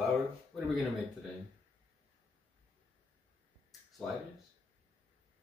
flour. What are we gonna make today? Sliders?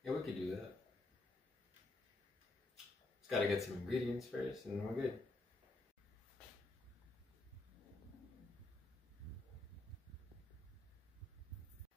Yeah, we could do that. Just gotta get some ingredients first and we're good.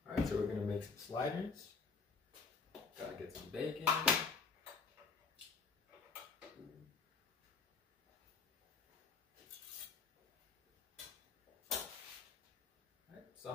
Alright, so we're gonna make some sliders. Gotta get some bacon.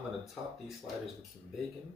I'm gonna top these sliders with some bacon.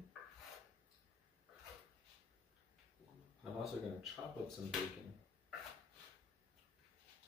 I'm also gonna chop up some bacon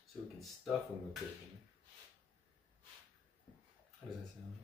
so we can stuff them with bacon. How does that sound?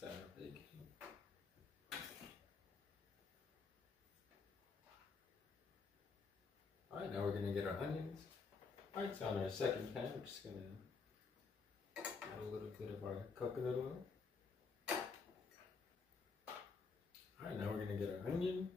That, bacon? Alright, now we're gonna get our onions. Alright, so on our second pan, we're just gonna add a little bit of our coconut oil. Alright, now we're gonna get our onion.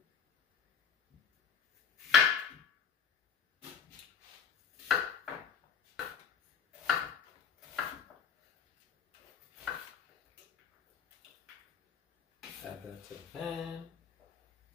Add that to the pan.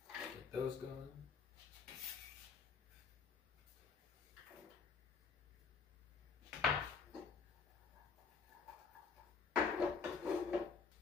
Get those going.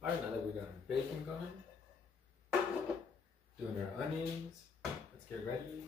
Alright, now that we got our bacon going, doing our onions, let's get ready.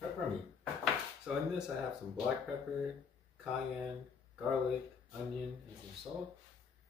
Pepper meat. So in this I have some black pepper, cayenne, garlic, onion, and some salt.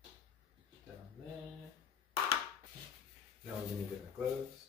Put that on there. Now we're gonna get our gloves.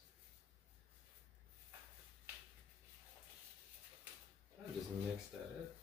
I just mix that up.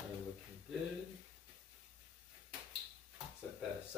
Alright, looking good.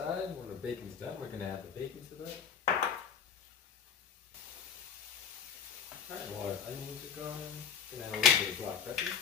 Aside. When the bacon's done, we're gonna add the bacon to that. Alright, while our onions are going, gonna add a little bit of black pepper.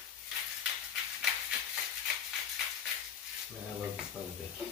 Man, I love the smell of bacon.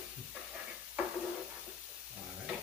Alright.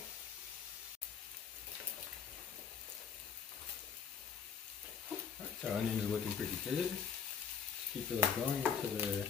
So our onions are looking pretty good. Just keep those going until they're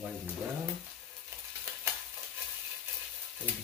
white and brown. Alright,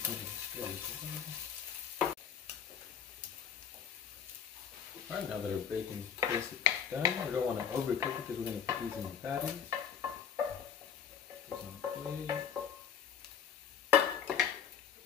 now that our bacon basically done, we don't want to overcook it because we're going to put these in the patties.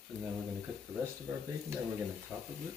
And then we're going to cook the rest of our bacon, then we're going to top it with.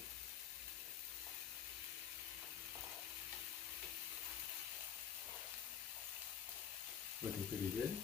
Looking pretty good.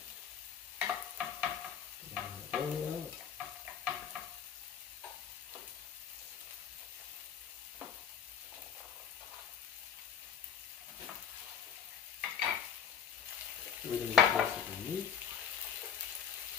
We're gonna get the rest of the meat.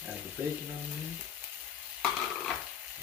Add the bacon on there.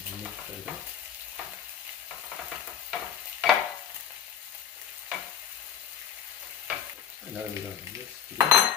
And mix that up. And now we're gonna mix together.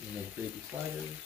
Gonna make baby sliders.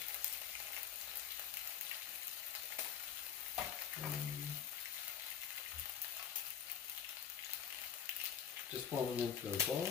Just form them into a ball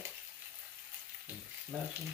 and smash them.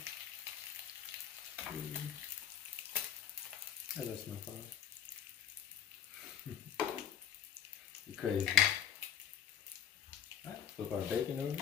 Mm. Oh, that's no fun. you crazy. Alright, flip our bacon over.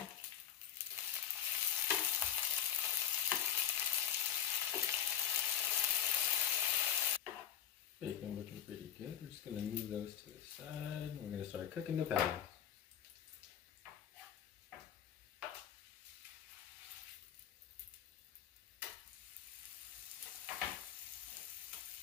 Bacon looking pretty good. We're just gonna move those to the side. We're gonna start cooking the patties.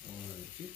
One, two.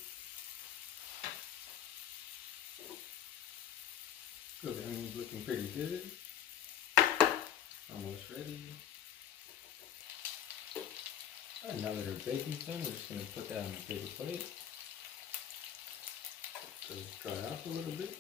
Good, everything's looking pretty good. Almost ready. Now that our bacon's done, we're just gonna put that on the paper plate. So dry off a little bit.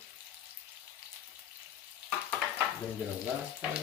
Gonna get our last pile.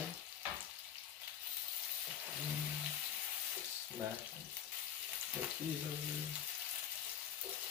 Smash. Put these over. Onions are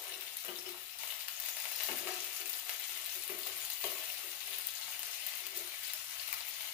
almost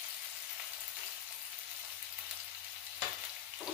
done. Let's see it.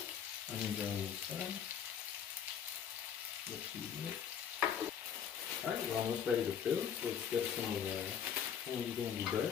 Alright, we're almost ready to fill, so let's get some uh, of the handy dandy bread.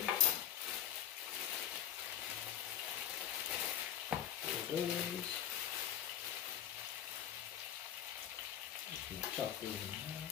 There. Chop those in half.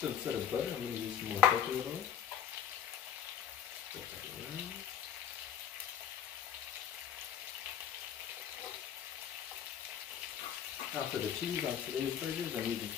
So instead of butter, I'm going to use some more coconut oil. Put that around. Now for the cheese on today's burgers, I'm using.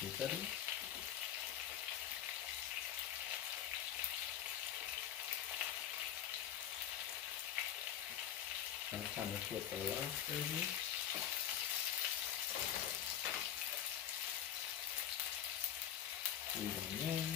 Now it's time to flip the last burger. Them in.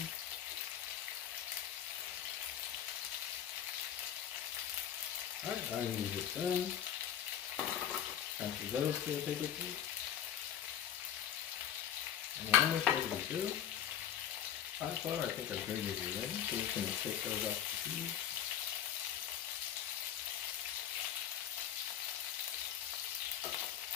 Alright, I need it done. Time for those to take a seat. And we're almost ready to do. Hot flour, I think our burgers are ready, so we're just gonna take those off the heat.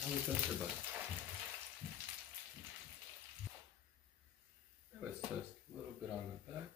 Now we toast our butter. Let's toast a little bit on the back.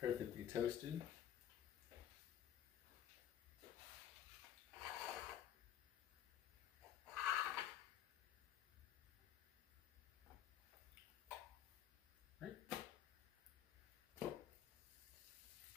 Perfectly toasted.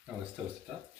Now let's toast it up.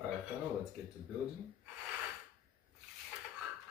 Alright, now let's get to building.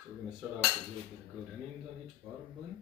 So we're gonna start off with a little bit of grilled onions on each bottom bun.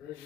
Burgers.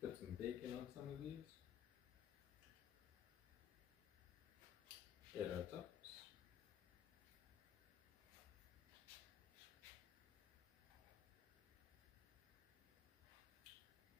Put some bacon on some of these. Get our tops.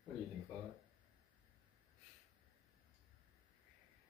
What do you think, Father?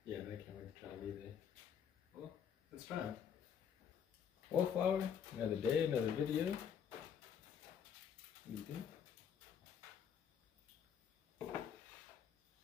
Yeah, I can't wait to try it either. Well, let's try it. Well, Flower, another day, another video. What do you think?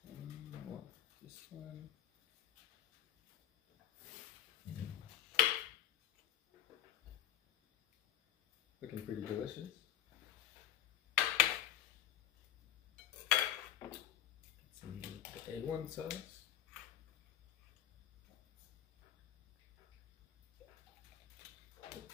Um, what, this one. Looking pretty delicious. Some the A1 sauce.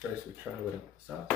First, we try without the sauce.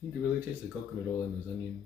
You can really taste the coconut oil in those onions.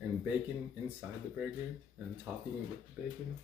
And bacon inside the burger and topping it with the bacon.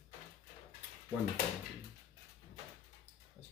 Wonderful.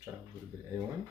Try a little bit of A1.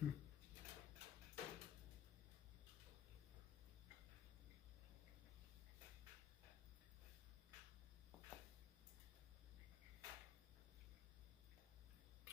Hmm.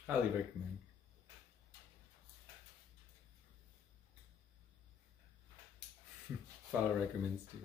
Highly recommend. Father recommends too.